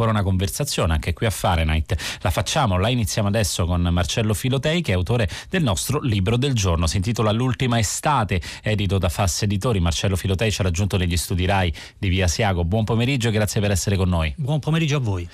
ancora una conversazione anche qui a Fahrenheit. La facciamo, la iniziamo adesso con Marcello Filotei che è autore del nostro libro del giorno. Si intitola L'ultima estate, edito da Fass Editori. Marcello Filotei ci ha raggiunto negli studi RAI di Via Siago. Buon pomeriggio e grazie per essere con noi. Buon pomeriggio a voi.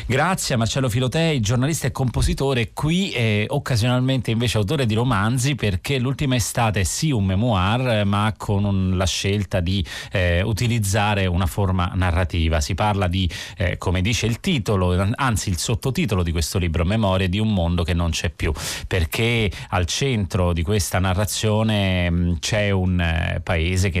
Grazie a Marcello Filotei, giornalista e compositore, qui e occasionalmente invece autore di romanzi perché l'ultima estate è sì un memoir ma con un, la scelta di eh, utilizzare una forma narrativa. Si parla di, eh, come dice il titolo, anzi il sottotitolo di questo libro, Memorie di un mondo che non c'è più, perché al centro di questa narrazione mm, c'è un eh, paese che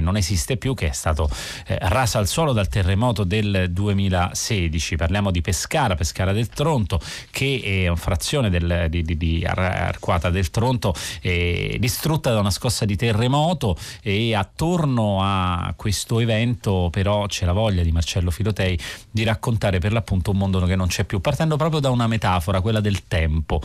non esiste più, che è stato eh, raso al suolo dal terremoto del 2016. Parliamo di Pescara, Pescara del Tronto, che è una frazione del, di, di, di Arquata del Tronto, distrutta da una scossa di terremoto e attorno a questo evento però c'è la voglia di Marcello Filotei di raccontare per l'appunto un mondo che non c'è più, partendo proprio da una metafora, quella del tempo.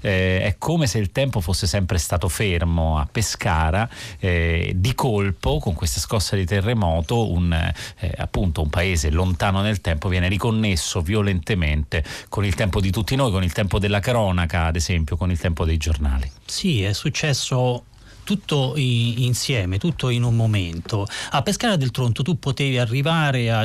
Eh, è come se il tempo fosse sempre stato fermo a Pescara, eh, di colpo, con questa scossa di terremoto, un, eh, appunto un paese lontano nel tempo viene riconnesso violentemente con il tempo di tutti noi, con il tempo della cronaca, ad esempio, con il tempo dei giornali. Sì, è successo tutto insieme, tutto in un momento. A Pescara del Tronto tu potevi arrivare a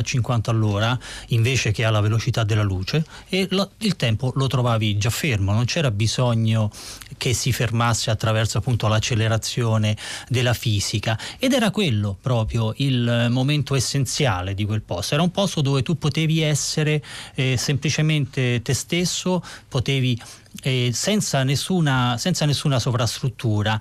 50 all'ora invece che alla velocità della luce e lo, il tempo lo trovavi già fermo, non c'era bisogno che si fermasse attraverso appunto l'accelerazione della fisica ed era quello proprio il momento essenziale di quel posto, era un posto dove tu potevi essere eh, semplicemente te stesso, potevi eh, senza, nessuna, senza, nessuna, sovrastruttura.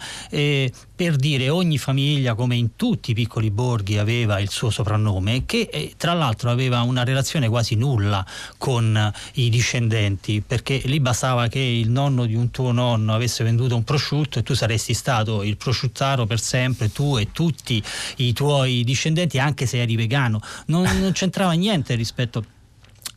Eh, per dire ogni famiglia, come in tutti i piccoli borghi, aveva il suo soprannome, che eh, tra l'altro aveva una relazione quasi nulla con i discendenti, perché lì bastava che il nonno di un tuo nonno avesse venduto un prosciutto e tu saresti stato il prosciuttaro per sempre, tu e tutti i tuoi discendenti, anche se eri vegano. Non, non c'entrava niente rispetto a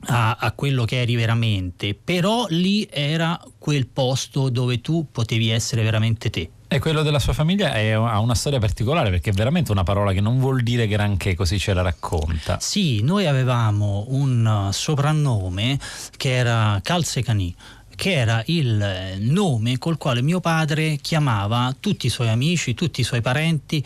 a, a, quello che eri veramente, però lì era quel posto dove tu potevi essere veramente te. E quello della sua famiglia è, ha una storia particolare perché è veramente una parola che non vuol dire granché, così ce la racconta. Sì, noi avevamo un soprannome che era Calze Canì che era il nome col quale mio padre chiamava tutti i suoi amici, tutti i suoi parenti,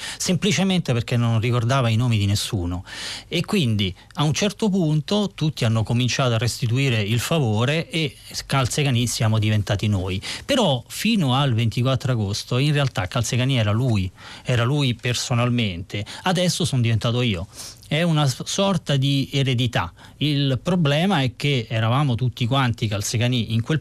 semplicemente perché non ricordava i nomi di nessuno. E quindi a un certo punto tutti hanno cominciato a restituire il favore e Calzegani siamo diventati noi. Però fino al 24 agosto in realtà Calzegani era lui, era lui personalmente, adesso sono diventato io è una sorta di eredità. Il problema è che eravamo tutti quanti calzegani in quel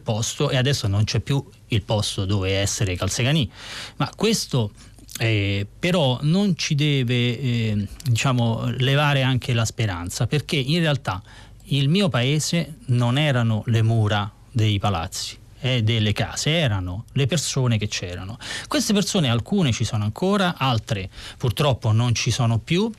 posto e adesso non c'è più il posto dove essere calzegani. Ma questo eh, però non ci deve eh, diciamo, levare anche la speranza, perché in realtà il mio paese non erano le mura dei palazzi e delle case, erano le persone che c'erano. Queste persone, alcune ci sono ancora, altre purtroppo non ci sono più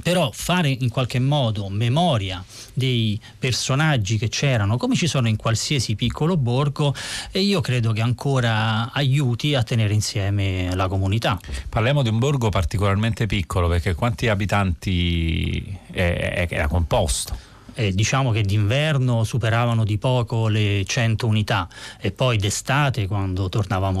però fare in qualche modo memoria dei personaggi che c'erano, come ci sono in qualsiasi piccolo borgo, e io credo che ancora aiuti a tenere insieme la comunità. Parliamo di un borgo particolarmente piccolo, perché quanti abitanti era composto? Eh, diciamo che d'inverno superavano di poco le 100 unità e poi d'estate quando tornavamo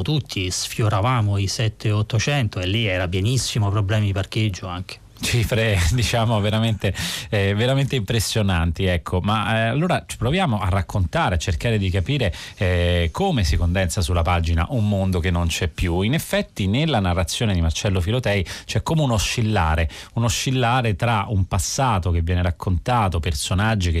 tutti sfioravamo i 700-800 e lì era pienissimo problemi di parcheggio anche cifre diciamo veramente, eh, veramente impressionanti ecco. Ma eh, allora proviamo a raccontare a cercare di capire eh, come si condensa sulla pagina un mondo che non c'è più. In effetti nella narrazione di Marcello Filotei c'è come un oscillare un oscillare tra un passato che viene raccontato personaggi che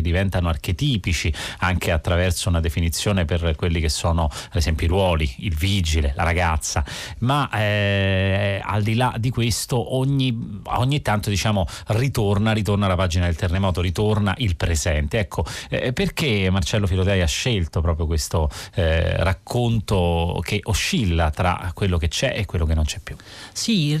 diventano archetipici anche attraverso una definizione per quelli che sono ad esempio i ruoli il vigile la ragazza. Ma eh, al di là di questo ogni, ogni tanto diciamo ritorna, ritorna la pagina del terremoto, ritorna il presente. Ecco, eh, perché Marcello Filotei ha scelto proprio questo eh, racconto che oscilla tra quello che c'è e quello che non c'è più? Sì, in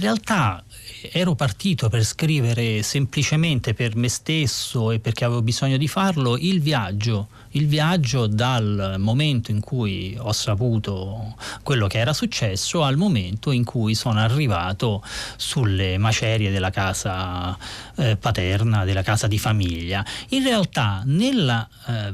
realtà ero partito per scrivere semplicemente per me stesso e perché avevo bisogno di farlo il viaggio il viaggio dal momento in cui ho saputo quello che era successo al momento in cui sono arrivato sulle macerie della casa eh, paterna, della casa di famiglia. In realtà nella, eh,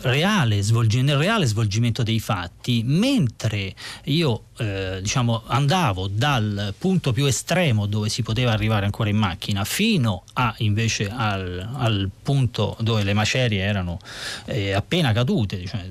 reale svolgi- nel reale svolgimento dei fatti, mentre io eh, diciamo, andavo dal punto più estremo dove si poteva arrivare ancora in macchina fino a invece al, al punto dove le macerie erano eh, appena cadute, diciamo,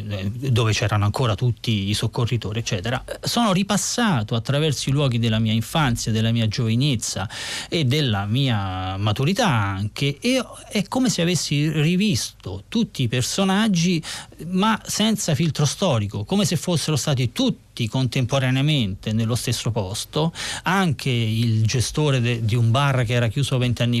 dove c'erano ancora tutti i soccorritori, eccetera, sono ripassato attraverso i luoghi della mia infanzia, della mia giovinezza e della mia maturità anche. E è come se avessi rivisto tutti i personaggi ma senza filtro storico, come se fossero stati tutti tutti contemporaneamente nello stesso posto, anche il gestore de, di un bar che era chiuso vent'anni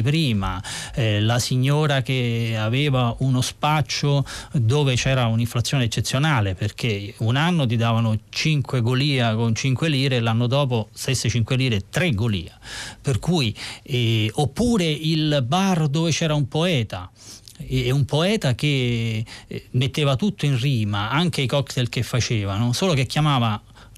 prima, eh, la signora che aveva uno spaccio dove c'era un'inflazione eccezionale perché un anno ti davano 5 golia con 5 lire l'anno dopo stesse 5 lire 3 golia. Per cui, eh, oppure il bar dove c'era un poeta è un poeta che eh, metteva tutto in rima, anche i cocktail che facevano, solo che chiamava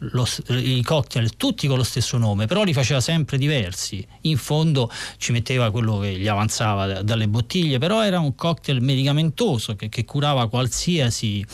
lo, i cocktail tutti con lo stesso nome, però li faceva sempre diversi. In fondo ci metteva quello che gli avanzava dalle bottiglie, però era un cocktail medicamentoso che, che curava qualsiasi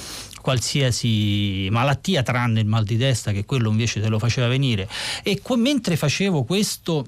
qualsiasi malattia tranne il mal di testa che quello invece te lo faceva venire e mentre facevo questo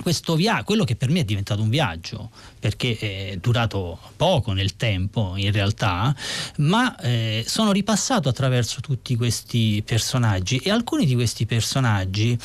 questo viaggio, quello che per me è diventato un viaggio, perché è durato poco nel tempo in realtà, ma eh, sono ripassato attraverso tutti questi personaggi e alcuni di questi personaggi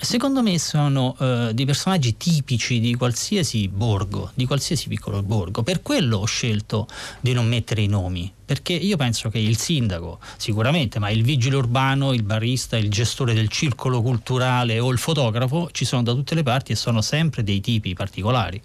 secondo me sono eh, dei personaggi tipici di qualsiasi borgo, di qualsiasi piccolo borgo. Per quello ho scelto di non mettere i nomi, perché io penso che il sindaco, sicuramente, ma il vigile urbano, il barista, il gestore del circolo culturale o il fotografo ci sono da tutte le parti e sono sempre dei tipi particolari.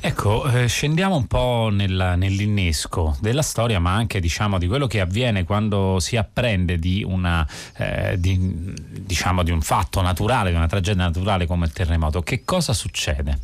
Ecco, eh, scendiamo un po' nella, nell'innesco della storia, ma anche diciamo, di quello che avviene quando si apprende di, una, eh, di, diciamo, di un fatto naturale, di una tragedia naturale come il terremoto. Che cosa succede?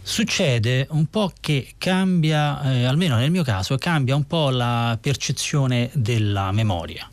Succede un po' che cambia, eh, almeno nel mio caso, cambia un po' la percezione della memoria.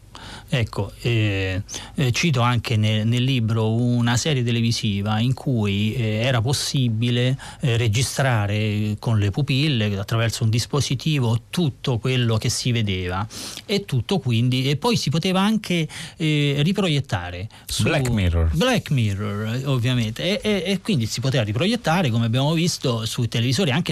Ecco, eh, eh, cito anche nel, nel, libro una serie televisiva in cui eh, era possibile eh, registrare con le pupille attraverso un dispositivo tutto quello che si vedeva e tutto quindi e poi si poteva anche eh, riproiettare su Black Mirror. Black Mirror ovviamente e, e, e, quindi si poteva riproiettare come abbiamo visto sui televisori anche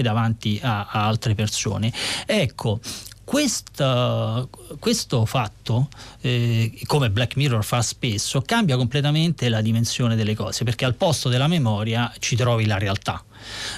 davanti a, a altre persone. Ecco, questa, questo fatto, eh, come Black Mirror fa spesso, cambia completamente la dimensione delle cose, perché al posto della memoria ci trovi la realtà.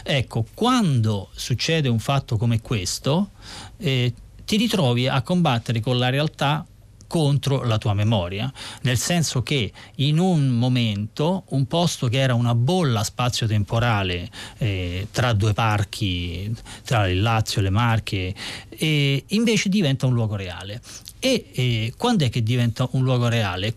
Ecco, quando succede un fatto come questo, eh, ti ritrovi a combattere con la realtà contro la tua memoria, nel senso che in un momento un posto che era una bolla spazio-temporale eh, tra due parchi, tra il Lazio e le Marche, eh, invece diventa un luogo reale. E eh, quando è che diventa un luogo reale?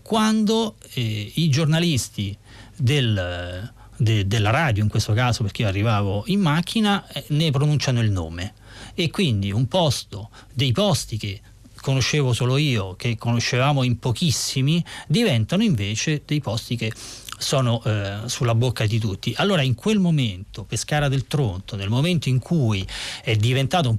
Quando eh, i giornalisti del, de, della radio, in questo caso perché io arrivavo in macchina, eh, ne pronunciano il nome. E quindi un posto, dei posti che conoscevo solo io, che conoscevamo in pochissimi, diventano invece dei posti che sono eh, sulla bocca di tutti. Allora in quel momento Pescara del Tronto, nel momento in cui è diventato un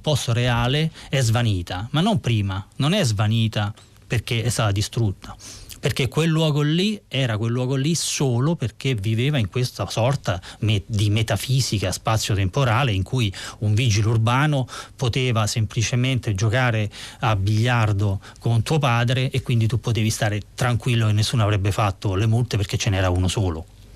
posto reale, è svanita, ma non prima, non è svanita perché è stata distrutta perché quel luogo lì era quel luogo lì solo perché viveva in questa sorta di metafisica spazio-temporale in cui un vigile urbano poteva semplicemente giocare a biliardo con tuo padre e quindi tu potevi stare tranquillo e nessuno avrebbe fatto le multe perché ce n'era uno solo.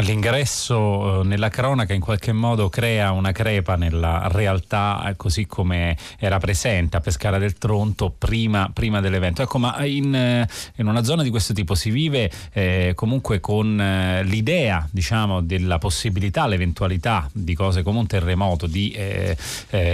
L'ingresso eh, nella cronaca in qualche modo crea una crepa nella realtà eh, così come era presente a Pescara del Tronto prima, prima dell'evento. Ecco, ma in, eh, in, una zona di questo tipo si vive eh, comunque con l'idea diciamo, della possibilità, l'eventualità di cose come un terremoto, di eh,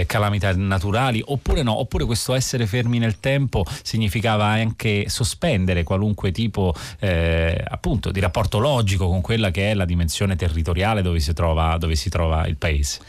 calamità naturali, oppure no, oppure questo essere fermi nel tempo significava anche sospendere qualunque tipo appunto di rapporto logico con quella che è la dimensione territoriale dove si trova, dove si trova il paese.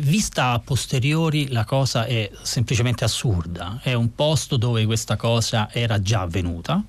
Vista a posteriori la cosa è semplicemente assurda, è un posto dove questa cosa era già avvenuta,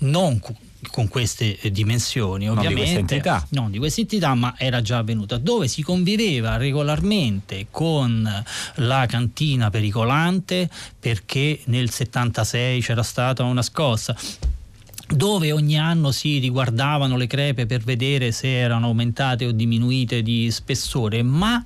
non con queste dimensioni, ovviamente. Non di questa entità. Non di questa entità, ma era già avvenuta, dove si conviveva regolarmente con la cantina pericolante perché nel 76 c'era stata una scossa dove ogni anno si riguardavano le crepe per vedere se erano aumentate o diminuite di spessore, ma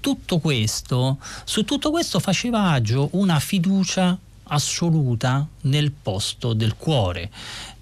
tutto questo, su tutto questo faceva agio una fiducia assoluta nel posto del cuore.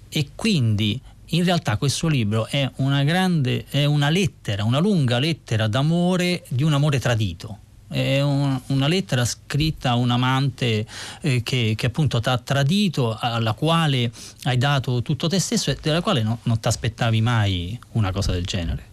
E quindi in realtà questo libro è una grande è una lettera, una lunga lettera d'amore di un amore tradito è un, una lettera scritta a un amante eh, che, che, appunto ti ha tradito, alla quale hai dato tutto te stesso e della quale no, non ti aspettavi mai una cosa del genere.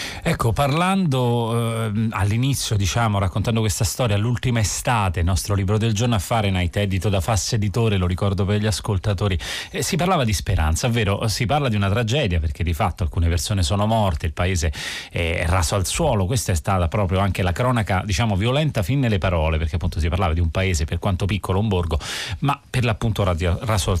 Ecco, parlando eh, all'inizio, diciamo, raccontando questa storia, l'ultima estate, il nostro libro del giorno a Fahrenheit, edito da Fass Editore, lo ricordo per gli ascoltatori, eh, si parlava di speranza, ovvero si parla di una tragedia perché di fatto alcune persone sono morte, il paese è raso al suolo, questa è stata proprio anche la cronaca, diciamo, violenta fin nelle parole, perché appunto si parlava di un paese per quanto piccolo, un borgo, ma per l'appunto raso al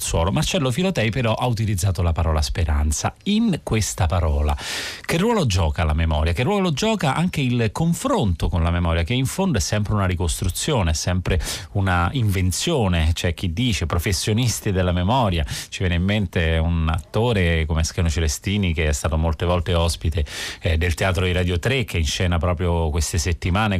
suolo. Marcello Filotei però ha utilizzato la parola speranza. In questa parola, che ruolo gioca la memoria? Memoria, che ruolo gioca anche il confronto con la memoria, che in fondo è sempre una ricostruzione, è sempre una invenzione. C'è chi dice professionisti della memoria, ci viene in mente un attore come Scheno Celestini che è stato molte volte ospite eh, del Teatro di Radio 3 che inscena proprio queste settimane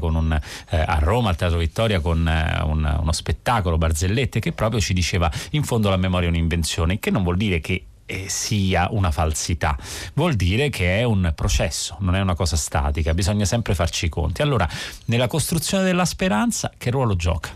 un, eh, a Roma al Teatro Vittoria con eh, un, uno spettacolo Barzellette che proprio ci diceva in fondo la memoria è un'invenzione, che non vuol dire che eh, sia una falsità, vuol dire che è un processo, non è una cosa statica, bisogna sempre farci i conti. Allora, nella costruzione della speranza, che ruolo gioca?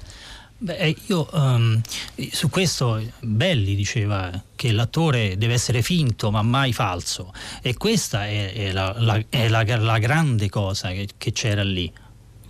Beh, eh, io um, su questo Belli diceva che l'attore deve essere finto ma mai falso e questa è, è, la, la, è la, la, grande cosa che, che c'era lì,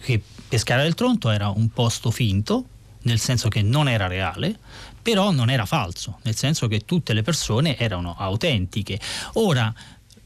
che Pescara del Tronto era un posto finto, nel senso che non era reale, però non era falso, nel senso che tutte le persone erano autentiche. Ora,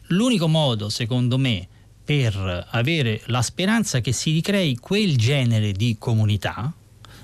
l'unico modo, secondo me, per avere la speranza che si ricrei quel genere di comunità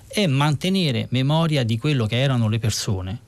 è mantenere memoria di quello che erano le persone.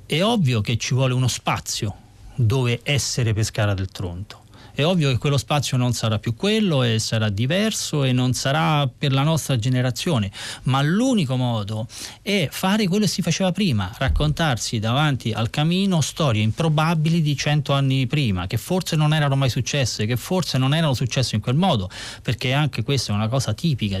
È ovvio che ci vuole uno spazio dove essere Pescara del Tronto è ovvio che quello spazio non sarà più quello e sarà diverso e non sarà per la nostra generazione, ma l'unico modo è fare quello che si faceva prima, raccontarsi davanti al camino storie improbabili di cento anni prima, che forse non erano mai successe, che forse non erano successe in quel modo, perché anche questa è una cosa tipica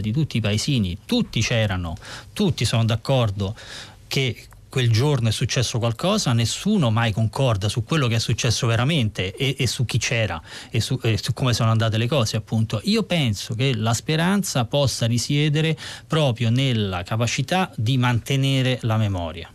di tutti i paesini, tutti c'erano, tutti sono d'accordo che quel giorno è successo qualcosa, nessuno mai concorda su quello che è successo veramente e, e su chi c'era e su, e su, come sono andate le cose appunto. Io penso che la speranza possa risiedere proprio nella capacità di mantenere la memoria.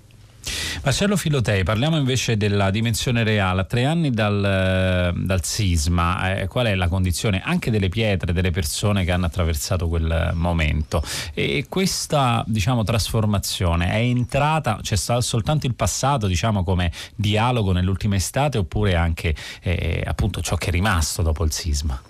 Marcello Filotei, parliamo invece della dimensione reale. A tre anni dal, eh, dal sisma, eh, qual è la condizione anche delle pietre, delle persone che hanno attraversato quel momento? E questa diciamo, trasformazione è entrata, c'è stato soltanto il passato diciamo, come dialogo nell'ultima estate oppure anche eh, appunto ciò che è rimasto dopo il sisma?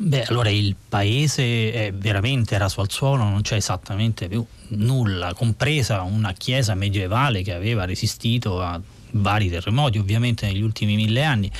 Beh, allora il paese è veramente raso al suolo, non c'è esattamente più nulla, compresa una chiesa medievale che aveva resistito a vari terremoti ovviamente negli ultimi mille anni.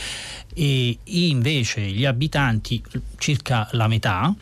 E invece gli abitanti, circa la metà,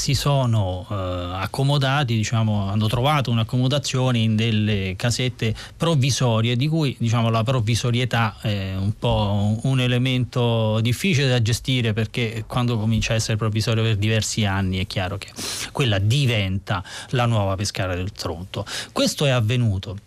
si sono eh, accomodati, diciamo, hanno trovato un'accomodazione in delle casette provvisorie, di cui diciamo, la provvisorietà è un po' un elemento difficile da gestire perché quando comincia a essere provvisorio per diversi anni è chiaro che quella diventa la nuova Pescara del Tronto. Questo è avvenuto.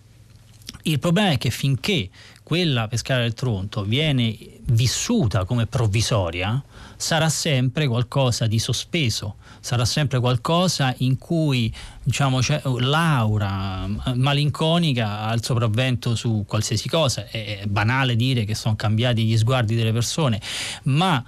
Il problema è che finché quella Pescara del Tronto viene vissuta come provvisoria, sarà sempre qualcosa di sospeso sarà sempre qualcosa in cui diciamo, c'è l'aura malinconica ha il sopravvento su qualsiasi cosa. È banale dire che sono cambiati gli sguardi delle persone, ma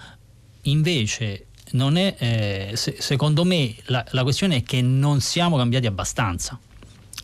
invece non è, eh, se, secondo me la, la questione è che non siamo cambiati abbastanza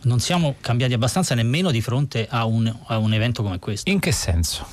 non siamo cambiati abbastanza nemmeno di fronte a un, a un, evento come questo. In che senso?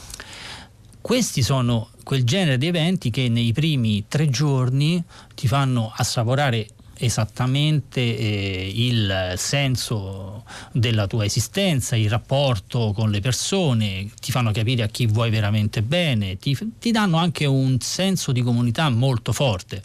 Questi sono quel genere di eventi che nei primi tre giorni ti fanno assaporare esattamente eh, il senso della tua esistenza, il rapporto con le persone, ti fanno capire a chi vuoi veramente bene, ti, ti danno anche un senso di comunità molto forte.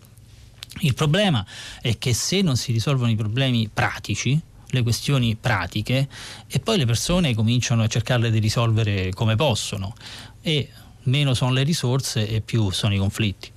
Il problema è che se non si risolvono i problemi pratici, le questioni pratiche, e poi le persone cominciano a cercarle di risolvere come possono e meno sono le risorse e più sono i conflitti.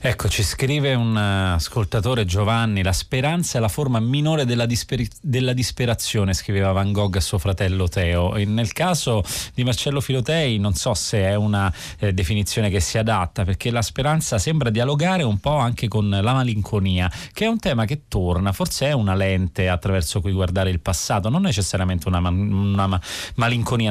Ecco, ci scrive un ascoltatore Giovanni, la speranza è la forma minore della, disper- della, disperazione, scriveva Van Gogh a suo fratello Teo. E nel caso di Marcello Filotei non so se è una eh, definizione che si adatta, perché la speranza sembra dialogare un po' anche con la malinconia, che è un tema che torna, forse è una lente attraverso cui guardare il passato, non necessariamente una, una malinconia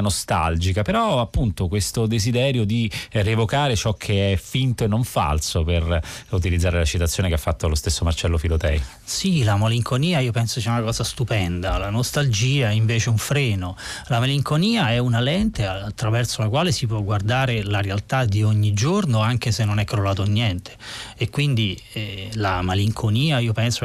nostalgica, però appunto questo desiderio di eh, revocare ciò che è finto e non falso falso per utilizzare la citazione che ha fatto lo stesso Marcello Filotei. Sì, la malinconia io penso sia una cosa stupenda, la nostalgia è invece un freno. La malinconia è una lente attraverso la quale si può guardare la realtà di ogni giorno anche se non è crollato niente e quindi eh, la malinconia io penso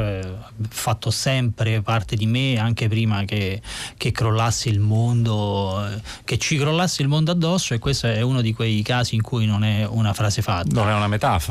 ha fatto sempre parte di me anche prima che, che crollasse il mondo, eh, che ci crollasse il mondo addosso e questo è uno di quei casi in cui non è una frase fatta. Non è una metafora.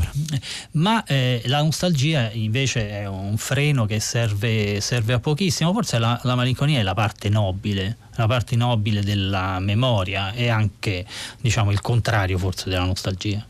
Ma eh, la nostalgia invece è un freno che serve, serve a pochissimo, forse la, la malinconia è la parte nobile, la parte nobile della memoria e anche diciamo, il contrario forse della nostalgia.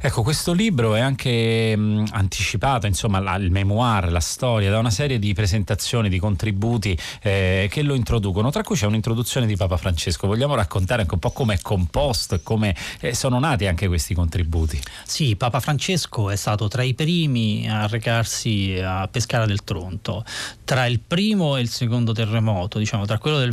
Ecco, questo libro è anche mh, anticipato, insomma, la, il memoir, la storia, da una serie di presentazioni, di contributi eh, che lo introducono, tra cui c'è un'introduzione di Papa Francesco. Vogliamo raccontare anche un po' come è composto e come eh, sono nati anche questi contributi? Sì, Papa Francesco è stato tra i primi a recarsi a Pescara del Tronto, tra il primo e il secondo terremoto, diciamo, tra quello del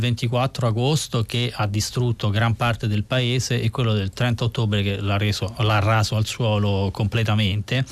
24 agosto che ha distrutto gran parte del paese e quello del 30 ottobre che l'ha, reso, l'ha raso al suolo completamente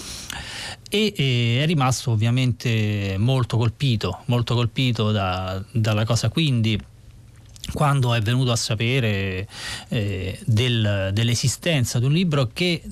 e, e, è rimasto ovviamente molto colpito, molto colpito da, dalla cosa. Quindi quando è venuto a sapere eh, del, dell'esistenza di un libro che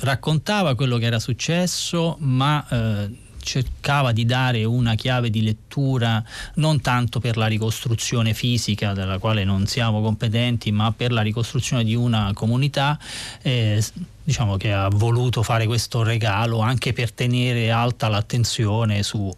raccontava quello che era successo, ma eh, cercava di dare una chiave di lettura non tanto per la ricostruzione fisica della quale non siamo competenti, ma per la ricostruzione di una comunità. Eh, diciamo che ha voluto fare questo regalo anche per tenere alta l'attenzione su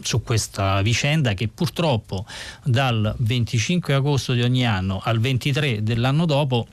su questa vicenda che purtroppo dal 25 agosto di ogni anno al 23 dell'anno dopo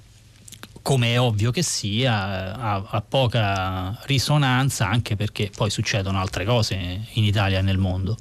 come è ovvio che sia, ha, ha, poca risonanza anche perché poi succedono altre cose in Italia e nel mondo.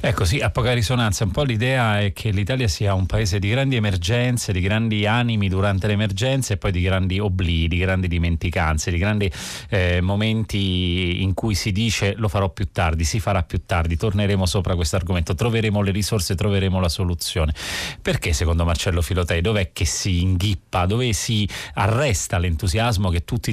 Ecco sì, a poca risonanza. Un po' l'idea è che l'Italia sia un paese di grandi emergenze, di grandi animi durante le emergenze e poi di grandi oblii, di grandi dimenticanze, di grandi eh, momenti in cui si dice lo farò più tardi, si farà più tardi, torneremo sopra questo argomento, troveremo le risorse, troveremo la soluzione. Perché secondo Marcello Filotei dov'è che si inghippa, dove si arresta l'entusiasmo che tutti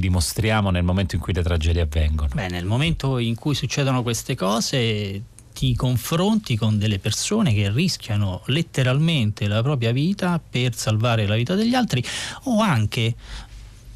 dimostriamo nel momento in cui le tragedie avvengono? Beh, nel momento in cui succedono queste cose ti confronti con delle persone che rischiano letteralmente la propria vita per salvare la vita degli altri o anche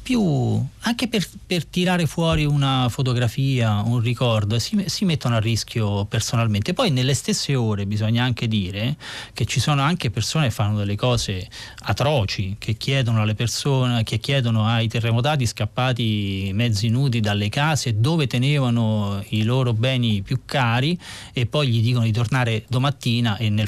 più anche per, per, tirare fuori una fotografia, un ricordo, si, si, mettono a rischio personalmente. Poi nelle stesse ore bisogna anche dire che ci sono anche persone che fanno delle cose atroci, che chiedono alle persone, che chiedono ai terremotati scappati mezzi nudi dalle case dove tenevano i loro beni più cari e poi gli dicono di tornare domattina e nel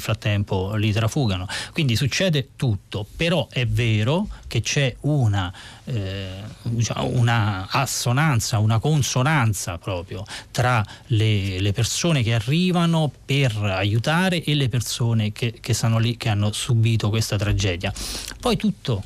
frattempo li trafugano. Quindi succede tutto, però è vero che c'è una eh, diciamo, una assonanza, una consonanza proprio tra le, le, persone che arrivano per aiutare e le persone che, che lì, che hanno subito questa tragedia. Poi tutto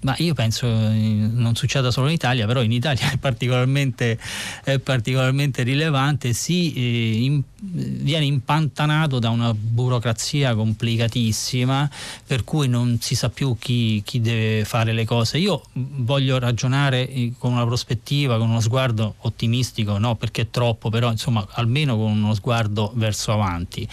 ma io penso eh, non succeda solo in Italia, però in Italia è particolarmente, è particolarmente rilevante, si eh, in, viene impantanato da una burocrazia complicatissima per cui non si sa più chi, chi, deve fare le cose. Io voglio ragionare eh, con una prospettiva, con uno sguardo ottimistico, no perché è troppo, però insomma almeno con uno sguardo verso avanti.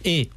E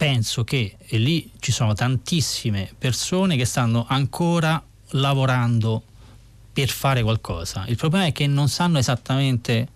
penso che lì ci sono tantissime persone che stanno ancora lavorando per fare qualcosa. Il problema è che non sanno esattamente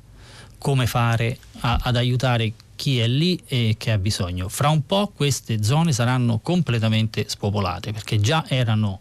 come fare a, ad aiutare chi è lì e che ha bisogno. Fra un po' queste zone saranno completamente spopolate perché già erano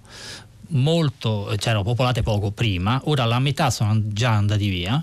molto, cioè erano popolate poco prima, ora la metà sono già andati via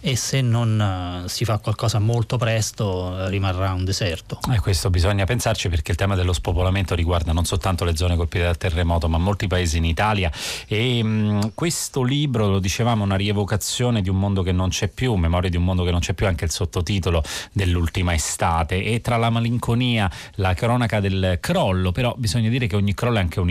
e se non uh, si fa qualcosa molto presto uh, rimarrà un deserto. E questo bisogna pensarci perché il tema dello spopolamento riguarda non soltanto le zone colpite dal terremoto ma molti paesi in Italia e mh, mm, questo libro, lo dicevamo, una rievocazione di un mondo che non c'è più, memoria di un mondo che non c'è più, anche il sottotitolo dell'ultima estate e tra la malinconia, la cronaca del crollo, però bisogna dire che ogni crollo è anche un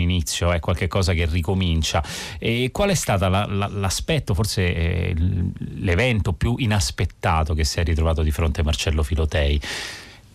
inizio, è qualcosa che ricomincia. E qual è stato la, la, l'aspetto, forse eh, l'evento più inaspettato che si è ritrovato di fronte Marcello Filotei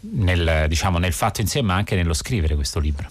nel, diciamo, nel fatto insieme ma anche nello scrivere questo libro?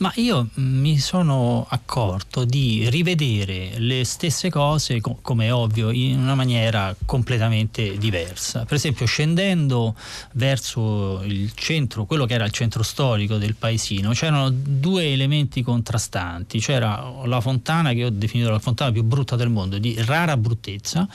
Ma io mi sono accorto di rivedere le stesse cose, come è ovvio, in una maniera completamente diversa. Per esempio, scendendo verso il centro, quello che era il centro storico del paesino, c'erano due elementi contrastanti. C'era la fontana che ho definito la fontana più brutta del mondo, di rara bruttezza,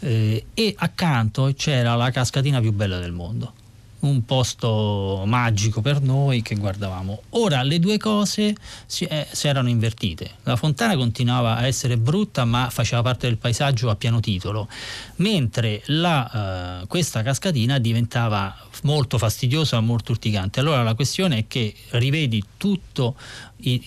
eh, e accanto c'era la cascatina più bella del mondo un posto magico per noi che guardavamo. Ora le due cose si, eh, si, erano invertite. La fontana continuava a essere brutta ma faceva parte del paesaggio a pieno titolo, mentre la, eh, questa cascatina diventava molto fastidiosa, molto urticante. Allora la questione è che rivedi tutto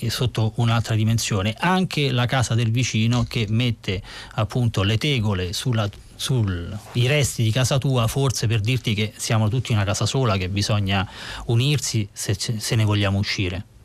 sotto un'altra dimensione, anche la casa del vicino che mette appunto le tegole sulla sui resti di casa tua, forse per dirti che siamo tutti una casa sola, che bisogna unirsi se, se ne vogliamo uscire.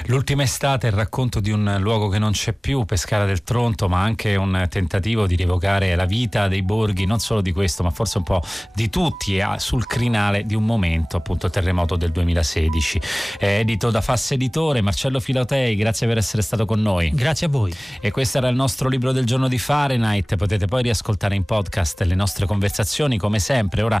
L'ultima estate è il racconto di un luogo che non c'è più, Pescara del Tronto, ma anche un tentativo di rievocare la vita dei borghi, non solo di questo, ma forse un po' di tutti, sul crinale di un momento, appunto terremoto del 2016. È edito da Fasse Editore, Marcello Filotei, grazie per essere stato con noi. Grazie a voi. E questo era il nostro libro del giorno di Fahrenheit, potete poi riascoltare in podcast le nostre conversazioni come sempre. Ora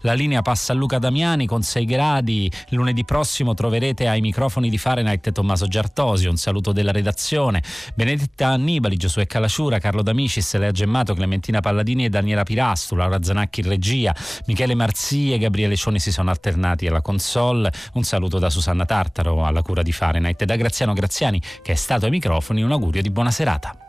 la linea passa a Luca Damiani con 6 gradi, lunedì prossimo troverete ai microfoni di Fahrenheit Tommaso Giartosio, un saluto della redazione, Benedetta Annibali, Giosuè Calasciura, Carlo D'Amicis, Lea Gemmato, Clementina Palladini e Daniela Pirastu, Laura Zanacchi in regia, Michele Marzi e Gabriele Cioni si sono alternati alla console, un saluto da Susanna Tartaro alla cura di Fahrenheit. E da Graziano Graziani che è stato ai microfoni, un augurio di buona serata.